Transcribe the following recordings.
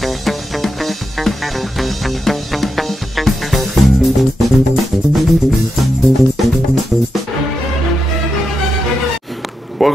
Welcome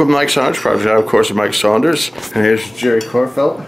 to Mike Saunders Project. I'm, of course, Mike Saunders, and here's Jerry Kortfelt.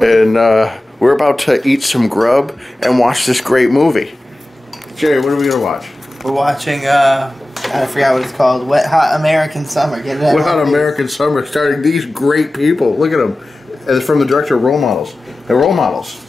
And uh, we're about to eat some grub and watch this great movie. Jerry, what are we going to watch? We're watching, uh, I forgot what it's called. Wet Hot American Summer. Get it? What Hot American Summer, starring these great people. Look at them. And it's from the director of Role Models. They're role models.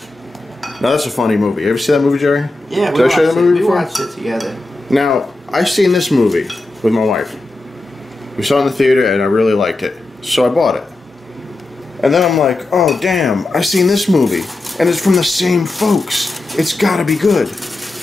Now, that's a funny movie. You ever see that movie, Jerry? Yeah, we Did I watched show you that it. movie We before? watched it together. Now, I've seen this movie with my wife. We saw it in the theater and I really liked it. So I bought it. And then I'm like, oh damn, I've seen this movie. And it's from the same folks. It's gotta be good.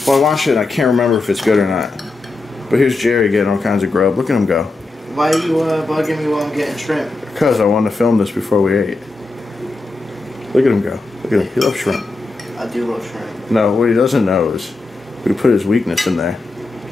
Well, I watched it and I can't remember if it's good or not. But here's Jerry getting all kinds of grub. Look at him go. Why are you uh, bugging me while I'm getting shrimp? Because I wanted to film this before we ate. Look at him go. Look at him. He loves shrimp. I do love shrimp. No, what he doesn't know is we put his weakness in there.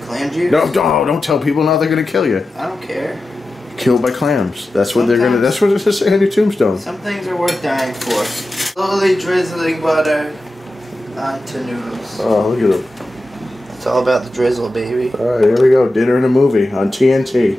Clam juice? No, no, don't tell people now they're gonna kill you. I don't care. Killed by clams. That's what they're gonna. That's what it's gonna say on your tombstone. Some things are worth dying for. Slowly drizzling butter onto noodles. Oh, look at him. It's all about the drizzle, baby. All right, here we go. Dinner and a movie on TNT.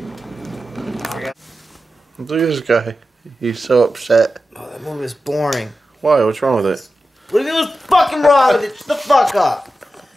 Look at this guy. He's so upset. Oh, that movie is boring. Why? What's wrong with it? What you mean what's fucking wrong with it? Shut the fuck up.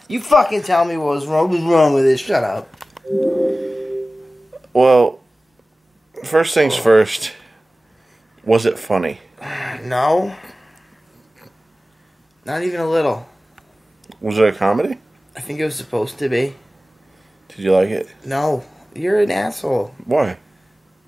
You fucking tell me what was wrong. What was wrong with it? Shut up. Well, first things first. Was it funny? No. Not even a little. Was it a comedy? I think it was supposed to be. Did you like it? No. You're an asshole. Why?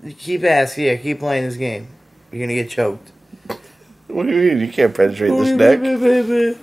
You keep asking. Yeah, keep playing this game. You're gonna get choked. What do you mean? You can't penetrate this neck. This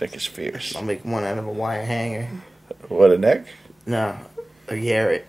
neck is fierce. I'll make one out of a wire hanger. What a neck? No, a garrote.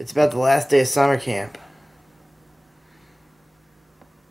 It's about the last day of summer camp.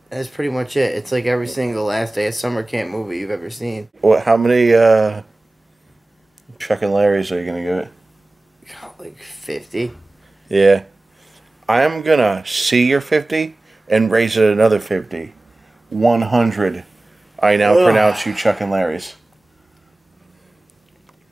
That's pretty much it. It's like every single last day of summer camp movie you've ever seen. What? How many uh, Chuck and Larry's are you gonna give it? God, like 50. Yeah. I am gonna see your 50 and raise it another 50. 100. I now Ugh. pronounce you Chuck and Larry's.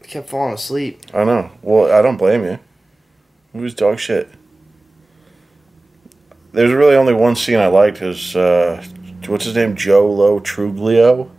I kept falling asleep. I know. Well, I don't blame you. It was dog shit. There's really only one scene I liked is uh, what's his name? Joe Lo Truglio.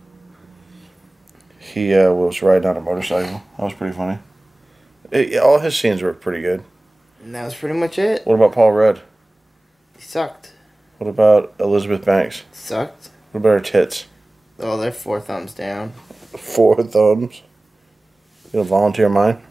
He uh, was riding on a motorcycle. That was pretty funny. It, all his scenes were pretty good. And that was pretty much it. What about Paul Rudd? He sucked. What about Elizabeth Banks? Sucked. What about her tits? Oh, they're four thumbs down. Four thumbs. You gonna volunteer mine?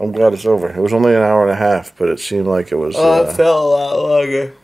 I'm glad it's over. It was only an hour and a half, but it seemed like it was. Oh, uh, it felt a lot longer.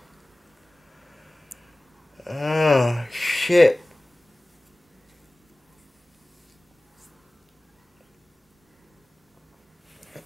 Oh, shit.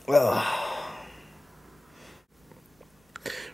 Well,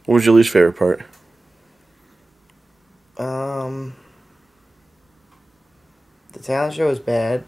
what was your least favorite part? Um, the talent show is bad.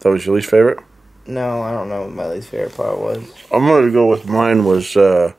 That was your least favorite. No, I don't know what my least favorite part was. I'm gonna go with mine was uh,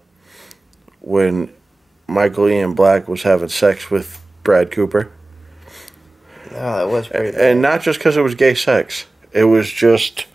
when Michael Ian Black was having sex with Brad Cooper, Oh, that was pretty bad. and not just because it was gay sex. It was just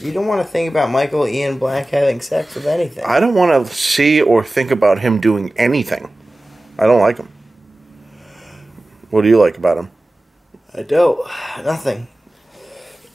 You don't want to think about Michael Ian Black having sex with anything. I don't want to see or think about him doing anything. I don't like him. What do you like about him? I don't. Nothing.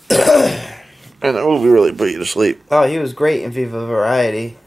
And that movie really put you to sleep. Oh, he was great in Viva Variety.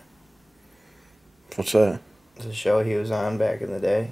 What's that? It's a show he was on back in the day.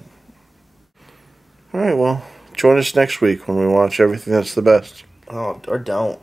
All right, well, join us next week when we watch everything that's the best. Oh, or don't.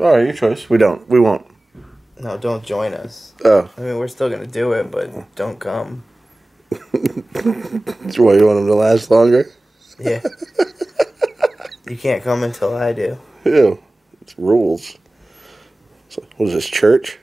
All right, your choice. We don't. We won't. No, don't join us. Oh, I mean, we're still gonna do it, but don't come. that's why you want them to last longer. Yeah. you can't come until I do. Ew, it's rules. So, what is this church?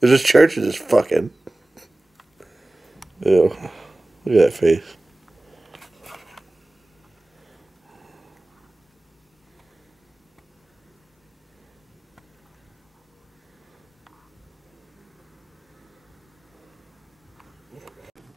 Is this church or just fucking? Ew, look at that face.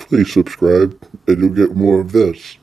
Please subscribe and you'll get more of this.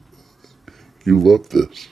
You love this.